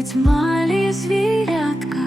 сплять малі звірятка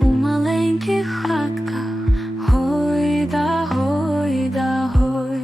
у маленьких хатках, гой да гой да гой,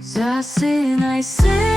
засинай си.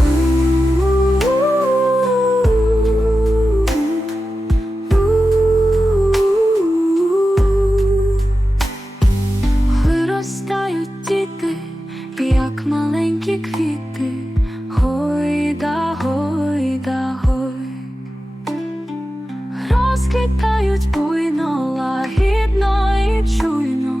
розквітають буйно, лагідно і чуйно,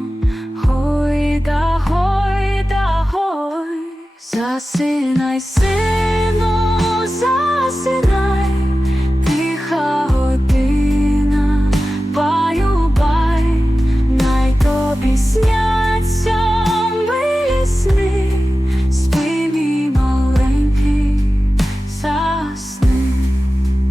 Гойда, гойда, гой, засинай син.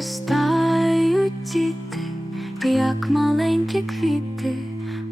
Виростають діти, як маленькі квіти,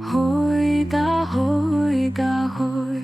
гойда, гойда, гой,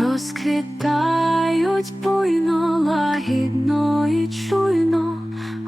розквітають буйно, лагідно і чуйно,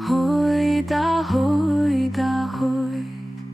гойда, гойда, гой,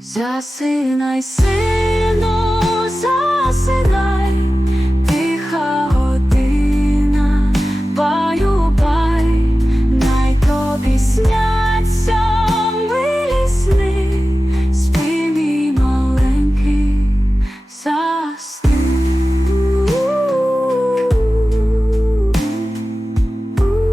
засинай, сину, засинай.